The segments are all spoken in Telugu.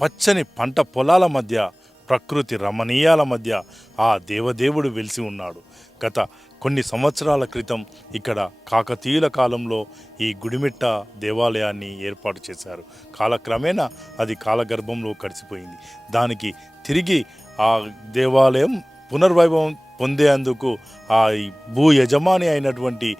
పచ్చని పంట పొలాల మధ్య ప్రకృతి రమణీయాల మధ్య ఆ దేవదేవుడు వెలిసి ఉన్నాడు. గత కొన్ని సంవత్సరాల క్రితం ఇక్కడ కాకతీయుల కాలంలో ఈ గుడిమిట్ట దేవాలయాన్ని ఏర్పాటు చేశారు. కాలక్రమేణా అది కాలగర్భంలో కలిసిపోయింది. దానికి తిరిగి ఆ దేవాలయం పునర్వైభవం పొందేందుకు ఆ భూ యజమాని అయినటువంటి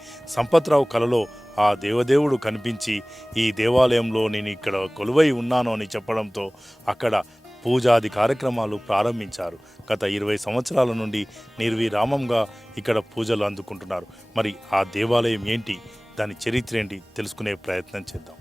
సంపత్రావు కలలో ఆ దేవదేవుడు కనిపించి ఈ దేవాలయంలో నేను ఇక్కడ కొలువై ఉన్నాను అని చెప్పడంతో అక్కడ పూజాది కార్యక్రమాలు ప్రారంభించారు. గత ఇరవై సంవత్సరాల నుండి నిర్విరామంగా ఇక్కడ పూజలు అందుకుంటున్నారు. మరి ఆ దేవాలయం ఏంటి? దాని చరిత్ర ఏంటి? తెలుసుకునే ప్రయత్నం చేద్దాం.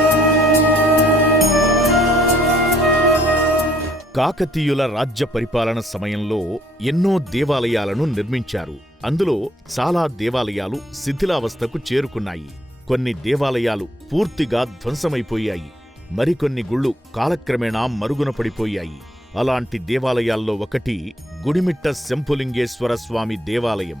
కాకతీయుల రాజ్య పరిపాలన సమయంలో ఎన్నో దేవాలయాలను నిర్మించారు. అందులో చాలా దేవాలయాలు శిథిలావస్థకు చేరుకున్నాయి. కొన్ని దేవాలయాలు పూర్తిగా ధ్వంసమైపోయాయి. మరికొన్ని గుళ్ళు కాలక్రమేణా మరుగున పడిపోయాయి. అలాంటి దేవాలయాల్లో ఒకటి గుడిమిట్ట శంభులింగేశ్వర స్వామి దేవాలయం.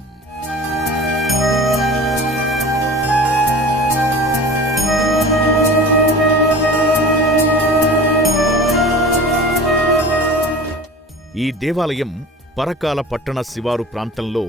ఈ దేవాలయం పరకాల పట్టణ శివారు ప్రాంతంలో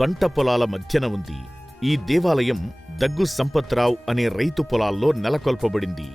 పంట పొలాల మధ్యన ఉంది. ఈ దేవాలయం దగ్గు సంపత్రావు అనే రైతు పొలాల్లో నెలకొల్పబడింది.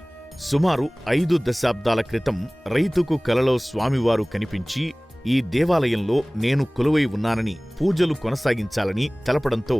సుమారు ఐదు దశాబ్దాల క్రితం రైతుకు కలలో స్వామివారు కనిపించి ఈ దేవాలయంలో నేను కొలువై ఉన్నానని పూజలు కొనసాగించాలని తెలపడంతో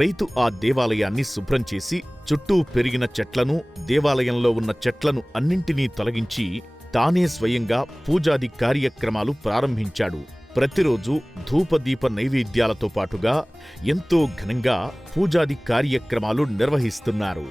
రైతు ఆ దేవాలయాన్ని శుభ్రం చేసి చుట్టూ పెరిగిన చెట్లను దేవాలయంలో ఉన్న చెట్లను అన్నింటినీ తొలగించి తానే స్వయంగా పూజాది కార్యక్రమాలు ప్రారంభించాడు. ప్రతిరోజు ధూపదీప నైవేద్యాలతో పాటుగా ఎంతో ఘనంగా పూజాది కార్యక్రమాలు నిర్వహిస్తున్నారు.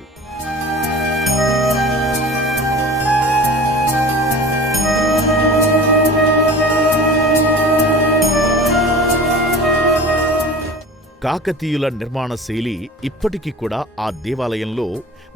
కాకతీయుల నిర్మాణ శైలి ఇప్పటికీ కూడా ఆ దేవాలయంలో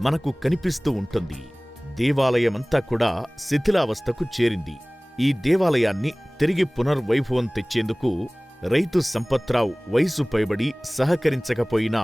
మనకు కనిపిస్తూ ఉంటుంది. దేవాలయమంతా కూడా శిథిలావస్థకు చేరింది. ఈ దేవాలయాన్ని తిరిగి పునర్వైభవం తెచ్చేందుకు రైతు సంపత్రావు వయసు పైబడి సహకరించకపోయినా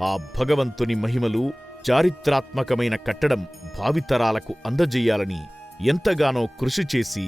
ఆ భగవంతుని మహిమలు చారిత్రాత్మకమైన కట్టడం భావితరాలకు అందజేయాలని ఎంతగానో కృషి చేసి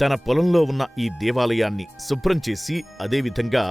తన పొలంలో ఉన్న ఈ దేవాలయాన్ని శుభ్రం చేసి అదేవిధంగా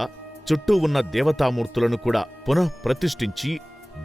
చుట్టూ ఉన్న దేవతామూర్తులను కూడా పునః ప్రతిష్ఠించి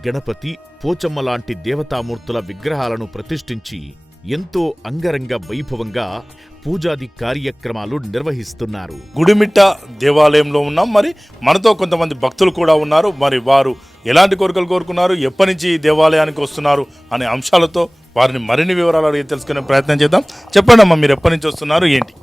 గణపతి పోచమ్మ లాంటి దేవతామూర్తుల విగ్రహాలను ప్రతిష్ఠించి ఎంతో అంగరంగ వైభవంగా పూజాది కార్యక్రమాలు నిర్వహిస్తున్నారు. గుడిమిట్ట దేవాలయంలో ఉన్నాం. మరి మనతో కొంతమంది భక్తులు కూడా ఉన్నారు. మరి వారు ఎలాంటి కోరికలు కోరుకున్నారు? ఎప్పటి నుంచి ఈ దేవాలయానికి వస్తున్నారు? అనే అంశాలతో వారిని మరిన్ని వివరాలు అడిగి తెలుసుకునే ప్రయత్నం చేద్దాం. చెప్పండి అమ్మా మీరు ఎప్పటి నుంచి వస్తున్నారు? ఏంటి?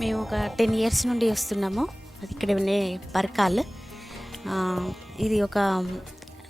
మేము ఒక టెన్ ఇయర్స్ నుండి వస్తున్నాము. అది ఇక్కడ పరకాల్. ఆ, ఇది ఒక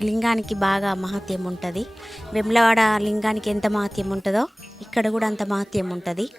లింగానికి బాగా మహత్యం ఉంటుంది. వెమ్లవాడ లింగానికి ఎంత మహత్యం ఉంటుందో ఇక్కడ కూడా అంత మహత్యం ఉంటుంది.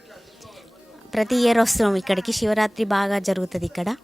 ప్రతి ఇయర్ వస్తున్నాం ఇక్కడికి. శివరాత్రి బాగా జరుగుతుంది ఇక్కడ.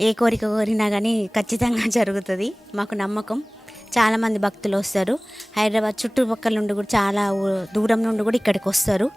ఏ కోరిక కోరినా కానీ ఖచ్చితంగా జరుగుతుంది. మాకు నమ్మకం. చాలామంది భక్తులు వస్తారు. హైదరాబాద్ చుట్టుపక్కల నుండి కూడా చాలా దూరం నుండి కూడా ఇక్కడికి వస్తారు.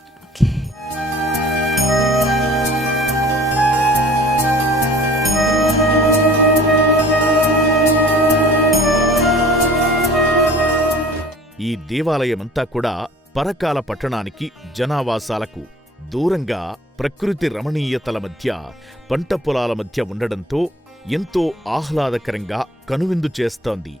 ఈ దేవాలయమంతా కూడా పరకాల పట్టణానికి జనావాసాలకు దూరంగా ప్రకృతి రమణీయతల మధ్య పంట పొలాల మధ్య ఉండడంతో ఎంతో ఆహ్లాదకరంగా కనువిందు చేస్తోంది.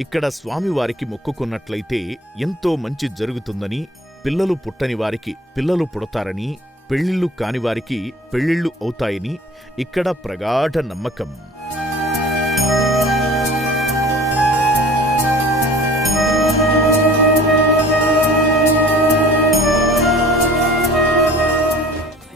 ఇక్కడ స్వామివారికి మొక్కుకున్నట్లయితే ఎంతో మంచి జరుగుతుందని పిల్లలు పుట్టని వారికి పిల్లలు పుడతారని పెళ్ళిళ్ళు కానివారికి పెళ్ళిళ్ళు అవుతాయని ఇక్కడ ప్రగాఢ నమ్మకం.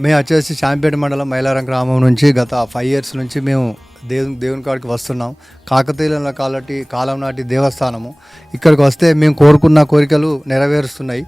మేము వచ్చేసి శాంపేట మండలం మైలారం గ్రామం నుంచి గత ఫైవ్ ఇయర్స్ నుంచి మేము దేవుని దేవుని కాడికి వస్తున్నాం. కాకతీయుల కాలటి కాలం నాటి దేవస్థానము. ఇక్కడికి వస్తే మేము కోరుకున్న కోరికలు నెరవేరుస్తున్నాయి.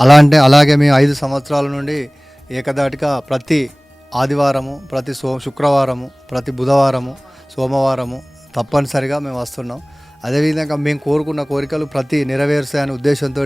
అలా అంటే అలాగే మేము ఐదు సంవత్సరాల నుండి ఏకదాటిగా ప్రతి ఆదివారము ప్రతి సో శుక్రవారము ప్రతి బుధవారము సోమవారము తప్పనిసరిగా మేము వస్తున్నాం. అదేవిధంగా మేము కోరుకున్న కోరికలు ప్రతి నెరవేరుస్తాయనే ఉద్దేశంతో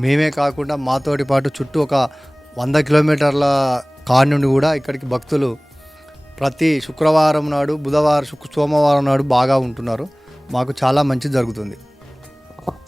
మేమే కాకుండా మాతోటి పాటు చుట్టూ ఒక వంద కిలోమీటర్ల నుండి కూడా ఇక్కడికి భక్తులు ప్రతి శుక్రవారం నాడు బుధవారం శుక్ సోమవారం నాడు బాగా ఉంటున్నారు. మాకు చాలా మంచి జరుగుతుంది.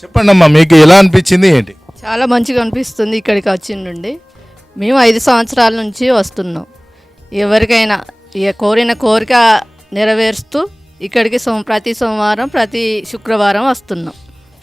చెప్పండి అమ్మా మీకు ఎలా అనిపించింది ఏంటి? చాలా మంచిగా అనిపిస్తుంది ఇక్కడికి వచ్చిండండి మేము ఐదు సంవత్సరాల నుంచి వస్తున్నాం. ఎవరికైనా ఇక కోరిన కోరిక నెరవేరుస్తూ ఇక్కడికి సోమ ప్రతి సోమవారం ప్రతి శుక్రవారం వస్తున్నాం.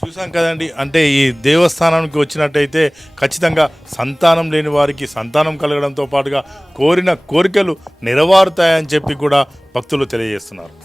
చూసాం కదండి. అంటే ఈ దేవస్థానానికి వచ్చినట్టయితే ఖచ్చితంగా సంతానం లేని వారికి సంతానం కలగడంతో పాటుగా కోరిన కోరికలు నెరవేరుతాయని చెప్పి కూడా భక్తులు తెలియజేస్తున్నారు.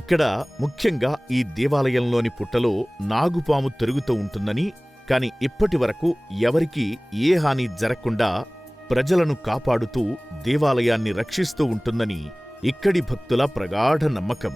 ఇక్కడ ముఖ్యంగా ఈ దేవాలయంలోని పుట్టలో నాగుపాము తిరుగుతూ ఉంటుందని కాని ఇప్పటి వరకు ఎవరికీ ఏ హాని జరగకుండా ప్రజలను కాపాడుతూ దేవాలయాన్ని రక్షిస్తూ ఉంటుందని ఇక్కడి భక్తుల ప్రగాఢ నమ్మకం.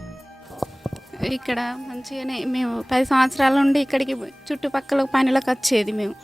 ఇక్కడ మంచిగానే మేము పది సంవత్సరాల నుండి ఇక్కడికి చుట్టుపక్కల పనులకు వచ్చేది మేము.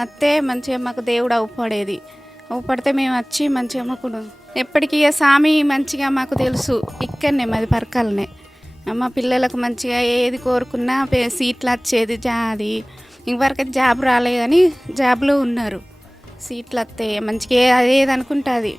అత్తే మంచిగా మాకు దేవుడు అవుపడేది. అవుపడితే మేము వచ్చి మంచిగా మాకు ఎప్పటికీ స్వామి మంచిగా మాకు తెలుసు. ఇక్కడనే మాది పరకాలనే. మా పిల్లలకు మంచిగా ఏది కోరుకున్నా సీట్లు వచ్చేది జా అది ఇంతవరకు జాబ్ రాలే కానీ జాబ్లో ఉన్నారు. సీట్లు వస్తాయి మంచిగా ఏ- అది ఏది అనుకుంటే అది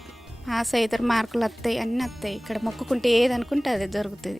పాస్ అవుతారు మార్కులు వస్తాయి అన్నీ వస్తాయి ఇక్కడ మొక్కుకుంటే ఏది అనుకుంటే అదే జరుగుతుంది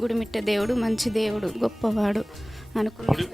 గుడిమిట్ట దేవుడు మంచి దేవుడు గొప్పవాడు అనుకుంటే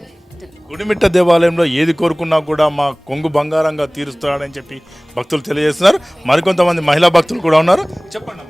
గుడిమిట్ట దేవాలయంలో ఏది కోరుకున్నా కూడా మా కొంగు బంగారంగా తీరుస్తాడని చెప్పి భక్తులు తెలియజేస్తున్నారు. మరికొంతమంది మహిళా భక్తులు కూడా ఉన్నారు. చెప్పండి?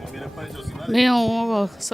మేము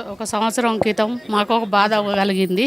ఒక సంవత్సరం క్రితం మాకు ఒక బాధ కలిగింది.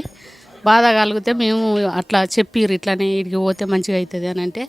బాధ కలిగితే మేము అట్లా చెప్పిర్రు ఇట్లానే ఇడికి పోతే మంచిగా అవుతుంది అని అంటే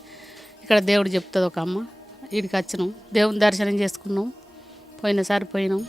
ఇక్కడ దేవుడు చెప్తుంది ఒక అమ్మ. ఇడికి వచ్చినాం. దేవుని దర్శనం చేసుకున్నాం. పోయినసారి పోయినాం.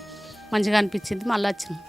మంచిగా అనిపించింది. మళ్ళీ వచ్చినాం.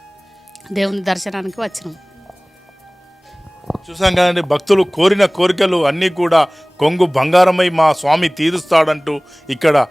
దేవుని దర్శనానికి వచ్చినాం. చూసాం కదండి భక్తులు కోరిన కోరికలు అన్నీ కూడా కొంగు బంగారమై మా స్వామి తీరుస్తాడంటూ ఇక్కడ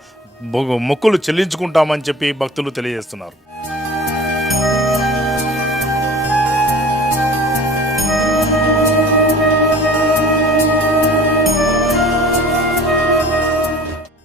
మొక్కులు చెల్లించుకుంటామని చెప్పి భక్తులు తెలియజేస్తున్నారు.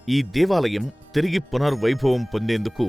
ఈ దేవాలయం తిరిగి పునర్వైభవం పొందేందుకు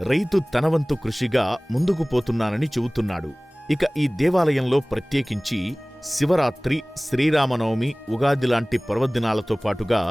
రైతు తనవంతు కృషిగా ముందుకు పోతున్నానని చెబుతున్నాడు. ఇక ఈ దేవాలయంలో ప్రత్యేకించి శివరాత్రి శ్రీరామనవమి ఉగాది లాంటి పర్వదినాలతో పాటుగా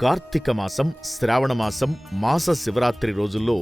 కార్తీక మాసం శ్రావణమాసం మాస శివరాత్రి రోజుల్లో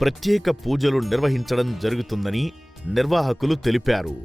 ప్రత్యేక పూజలు నిర్వహించడం జరుగుతుందని నిర్వాహకులు తెలిపారు.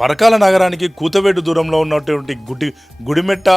పరకాల నగరానికి కూతవేటు దూరంలో ఉన్నటువంటి గుడి గుడిమెట్ట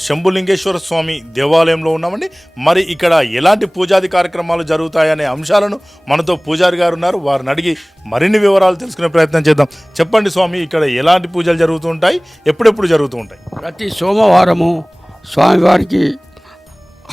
శంభులింగేశ్వర స్వామి దేవాలయంలో ఉన్నామండి. మరి ఇక్కడ ఎలాంటి పూజాది కార్యక్రమాలు జరుగుతాయనే అంశాలను మనతో పూజారి గారు ఉన్నారు. వారిని అడిగి మరిన్ని వివరాలు తెలుసుకునే ప్రయత్నం చేద్దాం. చెప్పండి స్వామి ఇక్కడ ఎలాంటి పూజలు జరుగుతూ ఉంటాయి? ఎప్పుడెప్పుడు జరుగుతూ ఉంటాయి? ప్రతి సోమవారము స్వామివారికి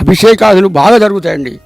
అభిషేకాదులు బాగా జరుగుతాయండి.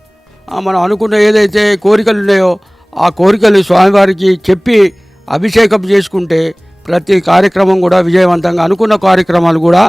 మనం అనుకున్న ఏదైతే కోరికలు ఉన్నాయో ఆ కోరికలు స్వామివారికి చెప్పి అభిషేకం చేసుకుంటే ప్రతి కార్యక్రమం కూడా విజయవంతంగా అనుకున్న కార్యక్రమాలు కూడా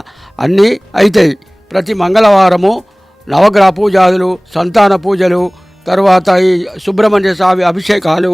అన్నీ అవుతాయి ప్రతి మంగళవారము నవగ్రహ పూజాదులు సంతాన పూజలు తర్వాత ఈ సుబ్రహ్మణ్య స్వామి అభిషేకాలు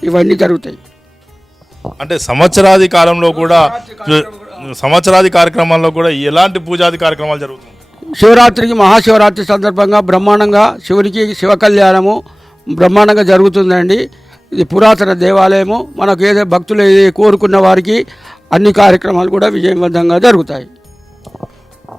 ఇవన్నీ జరుగుతాయి. అంటే సంవత్సరాది కాలంలో కూడా సంవత్సరాది కార్యక్రమాల్లో కూడా ఎలాంటి పూజాది కార్యక్రమాలు జరుగుతుంది శివరాత్రికి మహాశివరాత్రి సందర్భంగా బ్రహ్మాండంగా శివునికి శివ కళ్యాణము బ్రహ్మాండంగా జరుగుతుందండి. ఇది పురాతన దేవాలయము. మనకు ఏదో భక్తులు కోరుకున్న వారికి అన్ని కార్యక్రమాలు కూడా విజయవంతంగా జరుగుతాయి.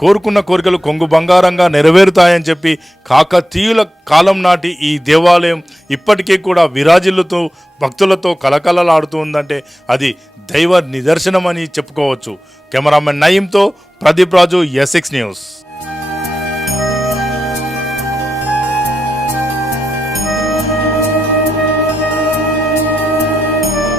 కోరుకున్న కోరికలు కొంగు బంగారంగా నెరవేరుతాయని చెప్పి కాకతీయుల కాలం నాటి ఈ దేవాలయం ఇప్పటికీ కూడా విరాజిల్లుతూ భక్తులతో కలకలలాడుతూ ఉందంటే అది దైవ నిదర్శనమని చెప్పుకోవచ్చు. కెమెరామెన్ నయీంతో ప్రదీప్ రాజు ఎస్ఎక్స్ న్యూస్.